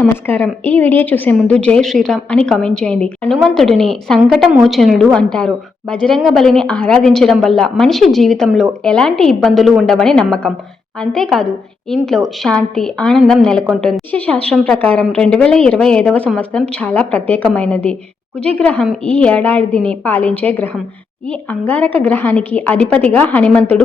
నమస్కారం. ఈ వీడియో చూసే ముందు జై శ్రీరామ్ అని కామెంట్ చేయండి. హనుమంతుడిని సంకట మోచనుడు అంటారు. బజరంగ బలిని ఆరాధించడం వల్ల మనిషి జీవితంలో ఎలాంటి ఇబ్బందులు ఉండవని నమ్మకం. అంతేకాదు ఇంట్లో శాంతి ఆనందం నెలకొంటుంది. శాస్త్రం ప్రకారం రెండు వేల ఇరవై ఐదవ సంవత్సరం చాలా ప్రత్యేకమైనది. కుజగ్రహం ఈ ఏడాదిని పాలించే గ్రహం. ఈ అంగారక గ్రహానికి అధిపతిగా హనుమంతుడు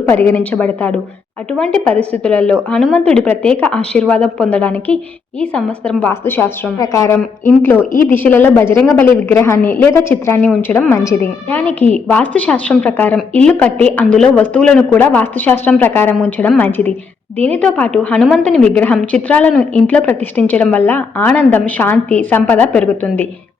పరిగణించబడతాడు. అటువంటి పరిస్థితులలో హనుమంతుడి ప్రత్యేక ఆశీర్వాదం పొందడానికి ఈ సంవత్సరం వాస్తుశాస్త్రం ప్రకారం ఇంట్లో ఈ దిశలలో బజరంగ బలి విగ్రహాన్ని లేదా చిత్రాన్ని ఉంచడం మంచిది. దానికి వాస్తుశాస్త్రం ప్రకారం ఇల్లు కట్టి అందులో వస్తువులను కూడా వాస్తుశాస్త్రం ప్రకారం ఉంచడం మంచిది. దీనితో పాటు హనుమంతుని విగ్రహం చిత్రాలను ఇంట్లో ప్రతిష్ఠించడం వల్ల ఆనందం శాంతి సంపద పెరుగుతుంది.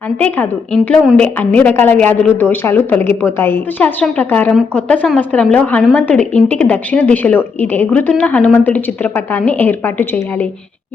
అంతేకాదు ఇంట్లో ఉండే అన్ని రకాల వ్యాధులు దోషాలు తొలగిపోతాయి. శాస్త్రం ప్రకారం కొత్త సంవత్సరంలో హనుమంతుడి ఇంటికి దక్షిణ దిశలో ఇది ఎగురుతున్న హనుమంతుడి చిత్రపటాన్ని ఏర్పాటు చేయాలి.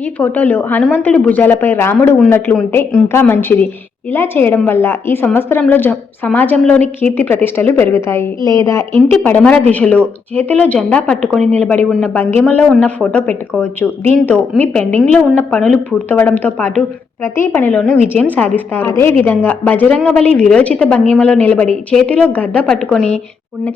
ఈ ఫోటోలో హనుమంతుడి భుజాలపై రాముడు ఉన్నట్లు ఉంటే ఇంకా మంచిది. ఇలా చేయడం వల్ల ఈ సంవత్సరంలో జ సమాజంలోని కీర్తి ప్రతిష్టలు పెరుగుతాయి. లేదా ఇంటి పడమర దిశలో చేతిలో జెండా పట్టుకొని నిలబడి ఉన్న భంగిమలో ఉన్న ఫోటో పెట్టుకోవచ్చు. దీంతో మీ పెండింగ్లో ఉన్న పనులు పూర్తవడంతో పాటు ప్రతి పనిలోనూ విజయం సాధిస్తారు. అదే విధంగా బజరంగ బలి విరోచిత భంగిమలో నిలబడి చేతిలో గద్ద పట్టుకొని ఉన్న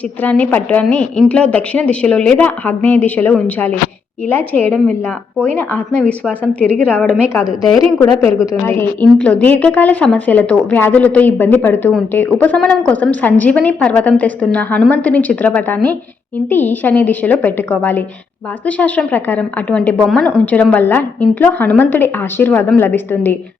చిత్రాన్ని పట్టాన్ని ఇంట్లో దక్షిణ దిశలో లేదా ఆగ్నేయ దిశలో ఉంచాలి. ఇలా చేయడం వల్ల పోయిన ఆత్మవిశ్వాసం తిరిగి రావడమే కాదు ధైర్యం కూడా పెరుగుతుంది. ఇంట్లో దీర్ఘకాల సమస్యలతో వ్యాధులతో ఇబ్బంది పడుతూ ఉంటే ఉపశమనం కోసం సంజీవని పర్వతం తెస్తున్న హనుమంతుని చిత్రపటాన్ని ఇంటి ఈశాన్య దిశలో పెట్టుకోవాలి. వాస్తుశాస్త్రం ప్రకారం అటువంటి బొమ్మను ఉంచడం వల్ల ఇంట్లో హనుమంతుడి ఆశీర్వాదం లభిస్తుంది.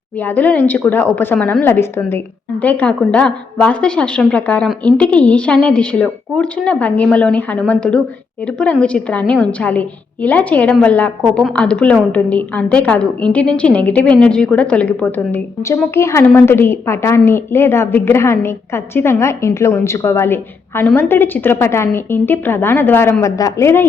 వ్యాధుల నుంచి కూడా ఉపశమనం లభిస్తుంది. అంతేకాకుండా వాస్తుశాస్త్రం ప్రకారం ఇంటికి ఈశాన్య దిశలో కూర్చున్న భంగిమలోని హనుమంతుడు ఎరుపు రంగు చిత్రాన్ని ఉంచాలి. ఇలా చేయడం వల్ల కోపం అదుపులో ఉంటుంది. అంతేకాదు ఇంటి నుంచి నెగిటివ్ ఎనర్జీ కూడా తొలగిపోతుంది. పంచముఖి హనుమంతుడి పటాన్ని లేదా విగ్రహాన్ని ఖచ్చితంగా ఇంట్లో ఉంచుకోవాలి. హనుమంతుడి చిత్రపటాన్ని ఇంటి ప్రధాన ద్వారం వద్ద లేదా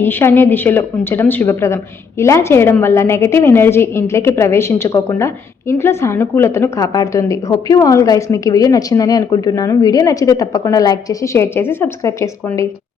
ఈశాన్య దిశలో ఉంచడం శుభప్రదం. ఇలా చేయడం వల్ల నెగటివ్ ఎనర్జీ ఇంట్లోకి ప్రవేశించుకోకుండా ఇంట్లో సానుకూలతను కాపాడుతుంది. హోప్ యూ ఆల్ గైస్ మీకు వీడియో నచ్చిందని అనుకుంటున్నాను. వీడియో నచ్చితే తప్పకుండా లైక్ చేసి షేర్ చేసి సబ్స్క్రైబ్ చేసుకోండి.